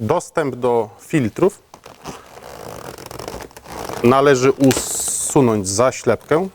Dostęp do filtrów należy usunąć zaślepkę.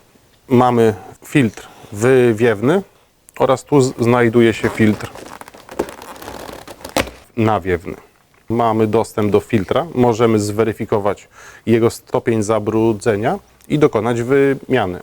Mamy filtr wywiewny oraz tu znajduje się filtr nawiewny. Mamy dostęp do filtra, możemy zweryfikować jego stopień zabrudzenia i dokonać wymiany.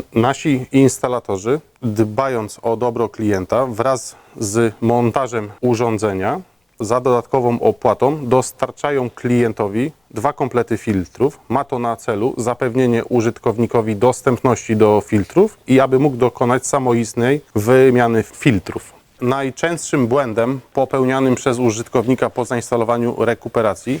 Nasi instalatorzy, dbając o dobro klienta, wraz z montażem urządzenia, za dodatkową opłatą dostarczają klientowi dwa komplety filtrów. Ma to na celu zapewnienie użytkownikowi dostępności do filtrów i aby mógł dokonać samoistnej wymiany filtrów. Najczęstszym błędem popełnianym przez użytkownika po zainstalowaniu rekuperacji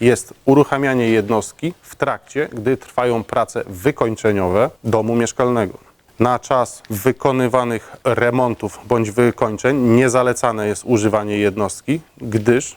jest uruchamianie jednostki w trakcie, gdy trwają prace wykończeniowe domu mieszkalnego. Na czas wykonywanych remontów bądź wykończeń niezalecane jest używanie jednostki, gdyż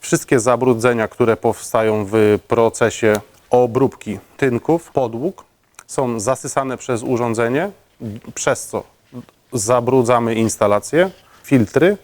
wszystkie zabrudzenia, które powstają w procesie obróbki tynków, podłóg, są zasysane przez urządzenie, przez co zabrudzamy instalację, filtry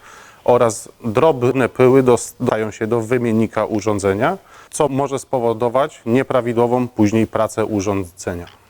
oraz drobne pyły dostają się do wymiennika urządzenia, co może spowodować nieprawidłową później pracę urządzenia.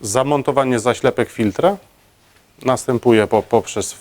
Zamontowanie zaślepek filtra następuje po, poprzez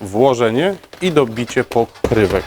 włożenie i dobicie pokrywek.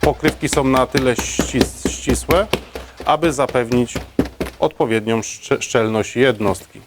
Pokrywki są na tyle ścis, ścisłe, aby zapewnić odpowiednią szcze- szczelność jednostki.